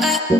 Bye.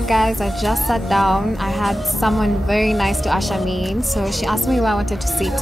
Guys, I just sat down. I had someone very nice to usher me in. So she asked me where I wanted to sit.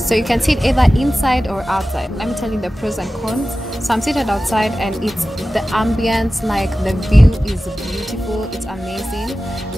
So you can sit either inside or outside. Let me tell you the pros and cons. So I'm seated outside and it's the ambience, like the view is beautiful, it's amazing.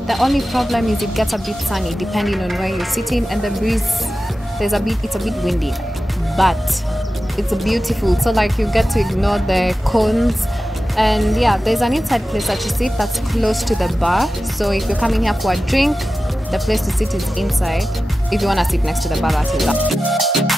The only problem is it gets a bit sunny depending on where you're sitting and the breeze there's a bit it's a bit windy. But it's beautiful. So like you get to ignore the cons and yeah there's an inside place that you sit that's close to the bar so if you're coming here for a drink the place to sit is inside. If you want to sit next to the bar that's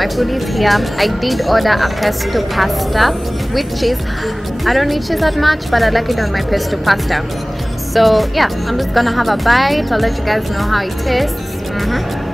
my food is here i did order a pesto pasta with cheese i don't need cheese that much but i like it on my pesto pasta. So yeah i'm just gonna have a bite. I'll let you guys know how it tastes. Mm -hmm.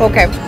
okay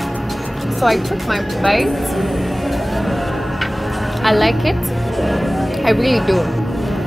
so i took my bite i like it. I really do.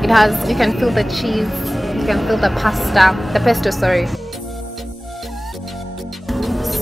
It has you can feel the cheese you can feel the pasta the pesto sorry.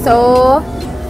So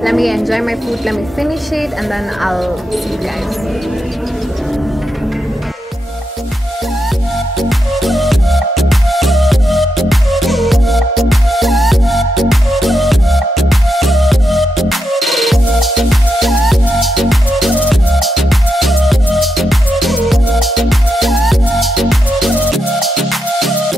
let me enjoy my food let me finish it and then i'll see you guys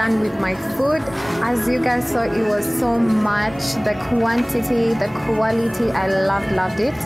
done with my food. As you guys saw it was so much. The quantity the quality i loved loved it.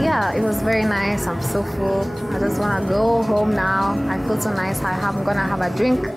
Yeah it was very nice. I'm so full. I just want to go home now. I feel so nice. I am gonna have a drink.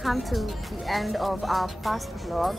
Come to the end of our first vlog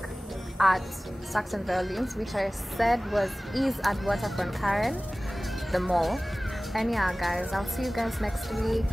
at Sax and Violin, which I said was is at Waterfront Karen, the mall. And yeah guys i'll see you guys next week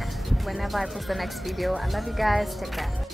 whenever i post the next video. I love you guys. Take care